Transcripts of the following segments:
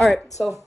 All right, so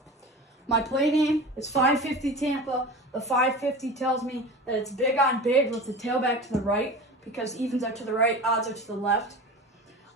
my play name is 550 Tampa. The 550 tells me that it's big on big with the tailback to the right because evens are to the right, odds are to the left.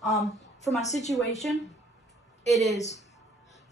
Um, for my situation, it is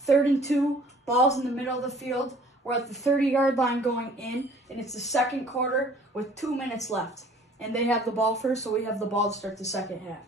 third and two, balls in the middle of the field. We're at the 30 yard line going in, and it's the second quarter with two minutes left. And they have the ball first, so we have the ball to start the second half.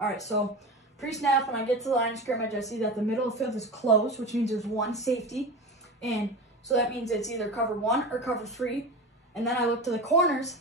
All right, so pre-snap, when I get to the line of scrimmage, I see that the middle of the field is closed, which means there's one safety. And so that means it's either cover one or cover three. And then I look to the corners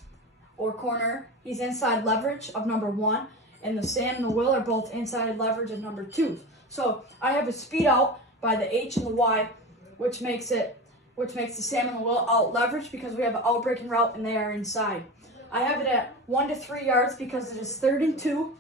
or corner. He's inside leverage of number one, and the Sam and the Will are both inside leverage of number two. So I have a speed out by the H and the Y, which makes it which makes the Sam and the Will out leverage because we have an out breaking route and they are inside. I have it at one to three yards because it is third and two,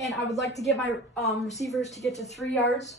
and I would like to get my um, receivers to get to three yards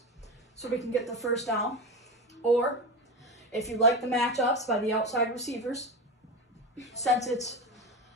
so we can get the first down. Or if you like the matchups by the outside receivers, since it's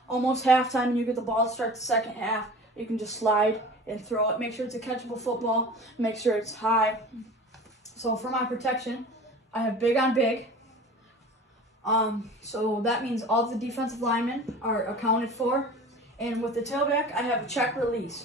almost halftime and you get the ball to start the second half, you can just slide and throw it. Make sure it's a catchable football. Make sure it's high. So for my protection, I have big on big. Um, so that means all the defensive linemen are accounted for. And with the tailback, I have a check release,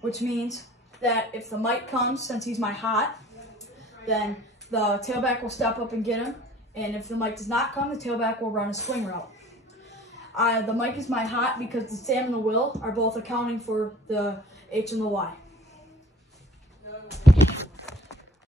which means that if the Mike comes, since he's my hot, then the tailback will step up and get him. And if the Mike does not come, the tailback will run a swing route. Uh, the Mike is my hot because the Sam and the Will are both accounting for the H and the Y.